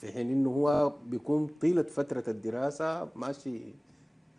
في حين إنه هو بيكون طيلة فترة الدراسة ماشي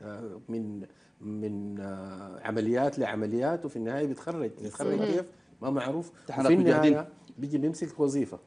آه، من من آه، عمليات لعمليات وفي النهاية بيتخرج بيتخرج كيف؟ ما معروف. مجهدين. النهاية بيجي بيمسك وظيفة.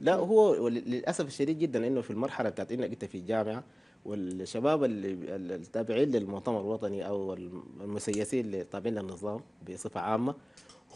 لا هو للأسف الشديد جدا إنه في المرحلة بتاعت إنك أنت في الجامعة والشباب التابعين للمؤتمر الوطني أو المسيسين اللي تابعين للنظام بصفة عامة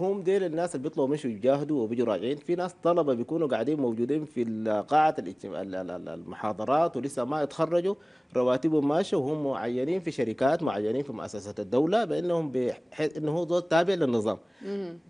هم ديل الناس اللي بيطلعوا مشوا يجاهدوا وبيجوا راجعين. في ناس طلبة بيكونوا قاعدين موجودين في قاعه المحاضرات ولسه ما يتخرجوا. رواتبهم ماشية وهم معينين في شركات معينين في مؤسسات الدولة بأنهم بحيث إنه هو تابع للنظام.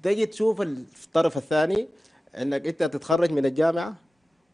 تجي تشوف الطرف الثاني إنك أنت تتخرج من الجامعة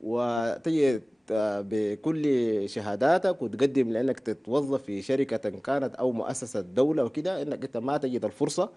وتجي بكل شهاداتك وتقدم لأنك تتوظف في شركة كانت أو مؤسسة دولة وكده إنك أنت ما تجد الفرصة.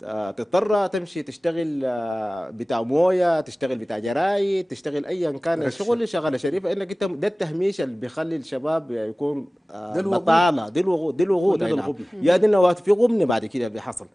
تضطر تمشي تشتغل آه، بتاع موية تشتغل بتاع جرايد تشتغل ايا كان. الشغل شغلة شريفة إنك أنت ده التهميش اللي بيخلي الشباب يكون آه،. بطالة دي الوقود دي. الغبن. يا دي النواه في غبن بعد كده بيحصل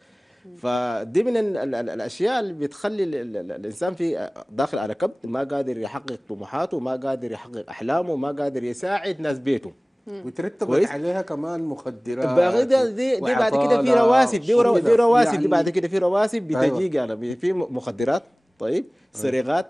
فدي من ال- ال- ال- الأشياء اللي بتخلي ال- ال- ال- الإنسان في داخل على كبت ما قادر يحقق طموحاته ما قادر يحقق أحلامه ما قادر يساعد ناس بيته وترتبت كويس. عليها كمان مخدرات ده دي, دي بعد كده في رواسب دي, رو-. دي رواسب يعني دي بعد كده في رواسب أيوة. بتجيك يعني في مخدرات طيب سرقات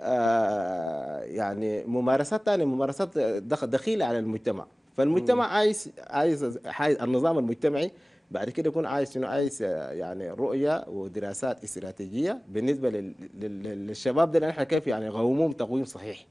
آه يعني ممارسات ثانية ممارسات دخ- دخيلة على المجتمع فالمجتمع عايز عايز عايز النظام المجتمعي بعد كده يكون عايز شنو عايز آه، يعني رؤية ودراسات استراتيجية بالنسبة لل- لل- للشباب ده نحن كيف يعني غوموهم تقويم صحيح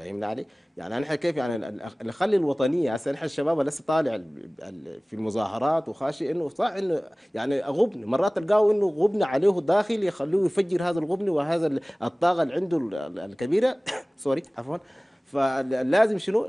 فهمنا علي؟ يعني نحن كيف يعني نخلي الوطنية هسه نحن الشباب لسه طالع ال- ال- في المظاهرات وخاشي إنه صح إنه يعني غبن مرات تلقاه إنه غبن عليه داخل يخلوه يفجر هذا الغبن وهذا ال- الطاقة اللي عنده ال- ال- الكبيرة. سوري عفوا. فلازم شنو؟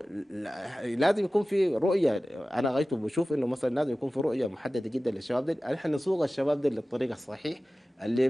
لازم يكون في رؤية. أنا غايته بشوف إنه مثلا لازم يكون في رؤية محددة جدا للشباب ده نحن نسوق الشباب ده للطريق الصحيح اللي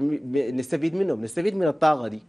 نستفيد منهم نستفيد من الطاقة دي.